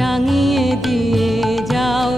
রাঙিয়ে দিয়ে যাও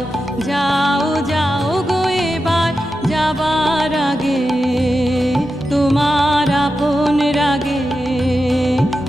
যাও যাও গো এবার যাবার আগে। তোমার আপন রাগে,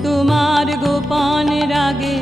তোমার গোপন রাগে,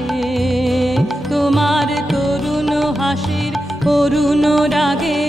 তোমার তরুণ হাসির করুণ রাগে,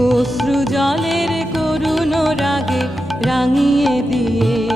অশ্রু জলের করুণ রাগে রাঙিয়ে দিয়ে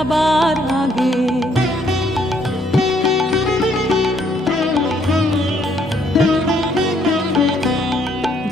যাবার আগে।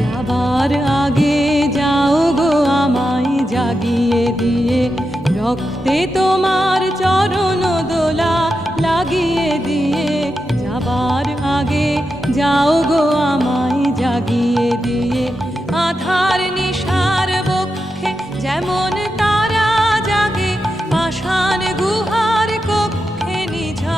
যাবার আগে যাও গো আমায় জাগিয়ে দিয়ে। রক্তে তোমার চরণ দোলা লাগিয়ে দিয়ে। যাবার আগে যাও গো আমায় জাগিয়ে দিয়ে। আধার নিয়ে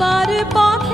আবার পাখি